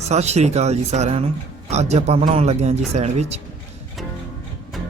ਸਤਿ ਸ਼੍ਰੀ ਅਕਾਲ ਜੀ ਸਾਰਿਆਂ ਨੂੰ। ਅੱਜ ਆਪਾਂ ਬਣਾਉਣ ਲੱਗੇ ਹਾਂ ਜੀ ਸੈਂਡਵਿਚ।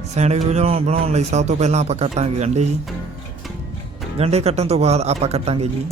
ਸੈਂਡਵਿਚ ਬਣਾਉਣ ਬਣਾਉਣ ਲਈ ਸਭ ਤੋਂ ਪਹਿਲਾਂ ਆਪਾਂ ਕੱਟਾਂਗੇ ਗੰਢੇ ਜੀ। ਗੰਢੇ ਕੱਟਣ ਤੋਂ ਬਾਅਦ ਆਪਾਂ ਕੱਟਾਂਗੇ ਜੀ।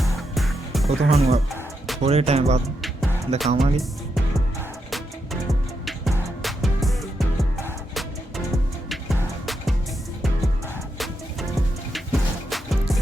ਉਹ ਤੁਹਾਨੂੰ ਥੋੜੇ ਟਾਈਮ ਬਾਅਦ ਦਿਖਾਵਾਂਗੇ।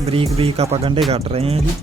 ਬਰੀਕ ਬਰੀਕ ਆਪਾਂ ਗੰਢੇ ਕੱਟ ਰਹੇ ਹਾਂ ਜੀ।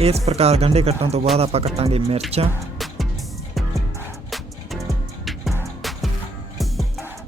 ਇਸ ਪ੍ਰਕਾਰ ਗੰਢੇ ਕੱਟਣ ਤੋਂ ਬਾਅਦ ਆਪਾਂ ਕੱਟਾਂਗੇ ਮਿਰਚਾਂ।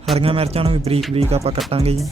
ਹਰੀਆਂ ਮਿਰਚਾਂ ਨੂੰ ਵੀ ਬਰੀਕ ਬਰੀਕ ਆਪਾਂ ਕੱਟਾਂਗੇ ਜੀ।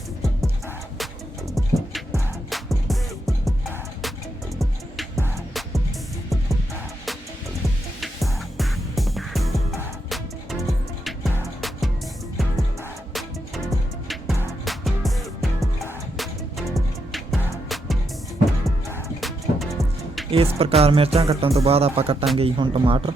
ਇਸ ਪ੍ਰਕਾਰ ਮਿਰਚਾਂ ਕੱਟਣ ਤੋਂ ਬਾਅਦ ਆਪਾਂ ਕੱਟਾਂਗੇ ਜੀ ਹੁਣ ਟਮਾਟਰ।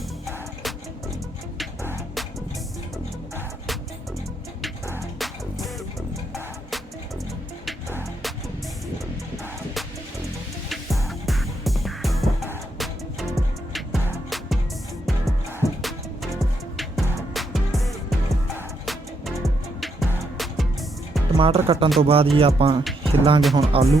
ਟਮਾਟਰ ਕੱਟਣ ਤੋਂ ਬਾਅਦ ਜੀ ਆਪਾਂ ਛਿੱਲਾਂਗੇ ਹੁਣ ਆਲੂ।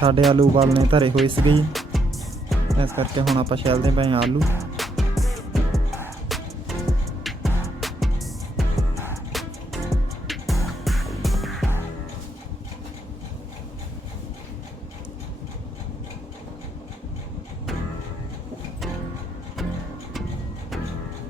ਸਾਡੇ ਆਲੂ ਉਬਾਲਣੇ ਧਰੇ ਹੋਏ ਸੀਗੇ ਜੀ। ਇਸ ਕਰਕੇ ਹੁਣ ਆਪਾਂ ਛਿੱਲਦੇ ਪਏ ਹਾਂ ਆਲੂ।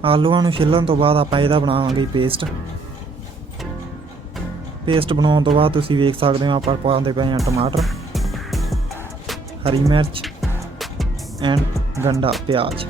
ਆਲੂਆਂ ਨੂੰ ਛਿੱਲਣ ਤੋਂ ਬਾਅਦ ਆਪਾਂ ਇਹਦਾ ਬਣਾਵਾਂਗੇ ਪੇਸਟ ਪੇਸਟ ਬਣਾਉਣ ਤੋਂ ਬਾਅਦ ਤੁਸੀਂ ਵੇਖ ਸਕਦੇ ਹੋ ਆਪਾਂ ਪਾਉਂਦੇ ਪਏ ਹਾਂ ਟਮਾਟਰ, ਹਰੀ ਮਿਰਚ ਐਂਡ ਗੰਡਾ ਪਿਆਜ਼।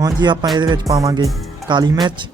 ਹੁਣ ਜੀ ਆਪਾਂ ਇਹਦੇ ਵਿੱਚ ਪਾਵਾਂਗੇ ਕਾਲੀ ਮਿਰਚ,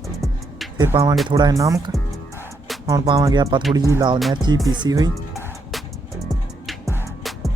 ਫਿਰ ਪਾਵਾਂਗੇ ਥੋੜਾ ਜਿਹਾ ਨਮਕ, ਹੁਣ ਪਾਵਾਂਗੇ ਆਪਾਂ ਥੋੜੀ ਜੀ ਲਾਲ ਮਿਰਚ ਜੀ ਪੀਸੀ ਹੋਈ।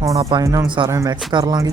ਹੁਣ ਆਪਾਂ ਇਹਨਾਂ ਨੂੰ ਸਾਰਿਆਂ ਨੂੰ ਮਿਕਸ ਕਰ ਲਾਂਗੇ।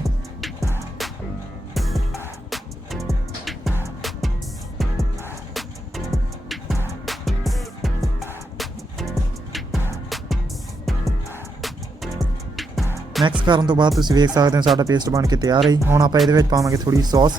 ਮਿਕਸ ਕਰਨ ਤੋਂ ਬਾਅਦ ਤੁਸੀਂ ਵੇਖ ਸਕਦੇ ਹੋ ਸਾਡਾ ਪੇਸਟ ਬਣ ਕੇ ਤਿਆਰ ਹੈ ਜੀ। ਹੁਣ ਆਪਾਂ ਇਹਦੇ ਵਿੱਚ ਪਾਵਾਂਗੇ ਥੋੜੀ ਸੌਸ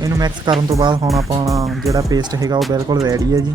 ਇਹਨੂੰ ਮਿਕਸ ਕਰਨ ਤੋਂ ਬਾਅਦ ਹੁਣ ਆਪਾਂ ਜਿਹੜਾ ਪੇਸਟ ਹੈਗਾ ਉਹ ਬਿਲਕੁਲ ਰੈਡੀ ਹੈ ਜੀ।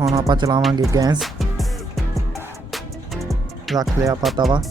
ਹੁਣ ਆਪਾਂ ਚਲਾਵਾਂਗੇ ਗੈਸ। ਰੱਖ ਲਿਆ ਆਪਾਂ ਤਵਾ।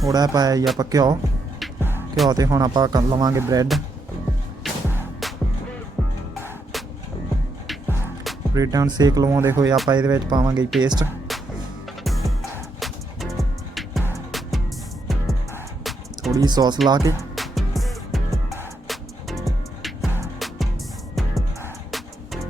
ਥੋੜਾ ਪਾਇਆ ਜੀ ਆਪਾਂ ਘਿਓ। ਘਿਓ ਤੇ ਹੁਣ ਆਪਾਂ ਕਰ ਲਵਾਂਗੇ ਬ੍ਰੈਡ ਬ੍ਰੈਡਾਂ ਨੂੰ ਸੇਕ ਲਵਾਉਂਦੇ ਹੋਏ ਆਪਾਂ ਇਹਦੇ ਵਿੱਚ ਪਾਵਾਂਗੇ ਪੇਸਟ ਥੋੜੀ ਸੌਸ ਲਾ ਕੇ।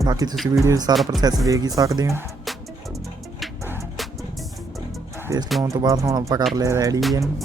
ਬਾਕੀ ਤੁਸੀਂ ਵੀਡੀਓ ਸਾਰਾ ਪ੍ਰੋਸੈਸ ਵੇਖ ਹੀ ਸਕਦੇ ਹੋ। ਪੇਸਟ ਲਾਉਣ ਤੋਂ ਬਾਅਦ ਹੁਣ ਆਪਾਂ ਕਰ ਲਿਆ ਰੈਡੀ ਇਹਨੂੰ।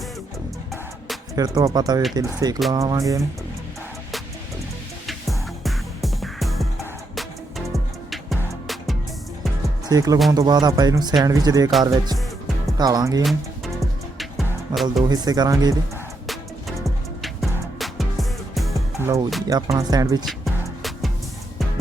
ਫਿਰ ਤੋਂ ਆਪਾਂ ਤਵੇ ਤੇ ਸੇਕ ਲਵਾਵਾਂਗੇ ਇਹਨੂੰ। ਸੇਕ ਲਗਾਉਣ ਤੋਂ ਬਾਅਦ ਆਪਾਂ ਇਹਨੂੰ ਸੈਂਡਵਿਚ ਦੇ ਆਕਾਰ ਵਿੱਚ ਢਾਲਾਂਗੇ ਇਹਨੂੰ। ਮਤਲਬ ਦੋ ਹਿੱਸੇ ਕਰਾਂਗੇ ਇਹਦੇ। ਲਓ ਜੀ ਆਪਣਾ ਸੈਂਡਵਿਚ।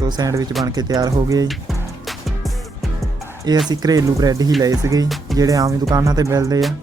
ਦੋ ਸੈਂਡਵਿਚ ਬਣ ਕੇ ਤਿਆਰ ਹੋ ਗਏ। ਜੀ ਇਹ ਅਸੀਂ ਘਰੇਲੂ ਬ੍ਰੈਡ ਹੀ ਲਏ ਸੀਗੇ ਜੀ, ਜਿਹੜੇ ਆਮ ਹੀ ਦੁਕਾਨਾਂ ਤੇ ਮਿਲਦੇ ਆ।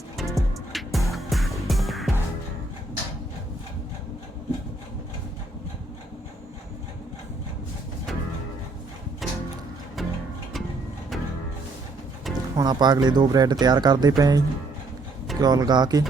ਹੁਣ ਆਪਾਂ ਅਗਲੇ ਦੋ ਬ੍ਰੈਡ ਤਿਆਰ ਕਰਦੇ ਪਏ ਹਾਂ ਜੀ। ਘਿਓ ਲਗਾ ਕੇ।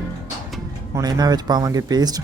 ਹੁਣ ਇਹਨਾਂ ਵਿੱਚ ਪਾਵਾਂਗੇ ਪੇਸਟ।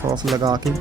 ਸੌਸ ਲਗਾ ਕੇ।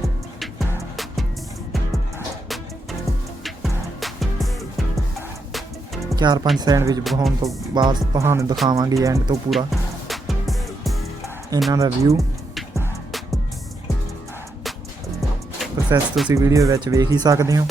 ਚਾਰ ਪੰਜ ਸੈਂਡਵਿਚ ਵਿਖਾਉਣ ਤੋਂ ਬਾਅਦ ਤੁਹਾਨੂੰ ਦਿਖਾਵਾਂਗੇ ਐਂਡ ਤੋਂ ਪੂਰਾ। ਇਹਨਾਂ ਦਾ ਵਿਊ ਪ੍ਰੋਸੈਸ ਤੁਸੀਂ ਵੀਡੀਓ ਵਿੱਚ ਵੇਖ ਹੀ ਸਕਦੇ ਹੋ।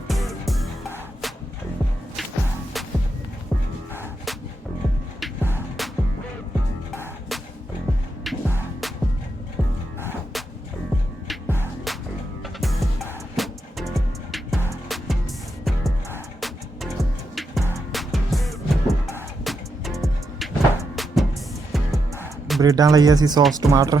ਬ੍ਰੈਡਾਂ ਲਈ ਅਸੀਂ ਸੌਸ, ਟਮਾਟਰ,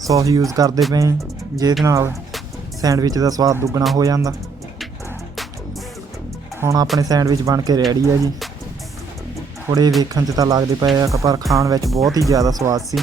ਸੌਸ ਯੂਜ਼ ਕਰਦੇ ਪਏ ਜਿਹਦੇ ਨਾਲ ਸੈਂਡਵਿਚ ਦਾ ਸਵਾਦ ਦੁੱਗਣਾ ਹੋ ਜਾਂਦਾ। ਹੁਣ ਆਪਣੇ ਸੈਂਡਵਿਚ ਬਣ ਕੇ ਰੈਡੀ ਹੈ ਜੀ। ਥੋੜੇ ਵੇਖਣ 'ਚ ਤਾਂ ਲੱਗਦੇ ਪਏ ਆ, ਪਰ ਖਾਣ ਵਿੱਚ ਬਹੁਤ ਹੀ ਜ਼ਿਆਦਾ ਸਵਾਦ ਸੀ,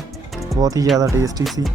ਬਹੁਤ ਹੀ ਜ਼ਿਆਦਾ ਟੇਸਟੀ ਸੀ।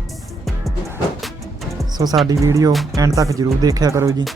ਸੋ ਸਾਡੀ ਵੀਡੀਓ ਐਂਡ ਤੱਕ ਜਰੂਰ ਦੇਖਿਆ ਕਰੋ ਜੀ।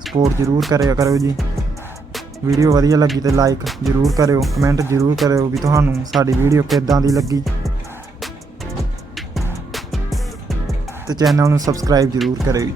ਸਪੋਰਟ ਜਰੂਰ ਕਰਿਆ ਕਰੋ ਜੀ। ਵੀਡੀਓ ਵਧੀਆ ਲੱਗੀ ਤੇ ਲਾਈਕ ਜਰੂਰ ਕਰਿਓ ਕਮੈਂਟ ਜਰੂਰ ਕਰਿਓ ਵੀ ਤੁਹਾਨੂੰ ਸਾਡੀ ਵੀਡੀਓ ਕਿੱਦਾਂ ਦੀ ਲੱਗੀ। ਤੇ ਚੈਨਲ ਨੂੰ ਸਬਸਕ੍ਰਾਈਬ ਜਰੂਰ ਕਰਿਓ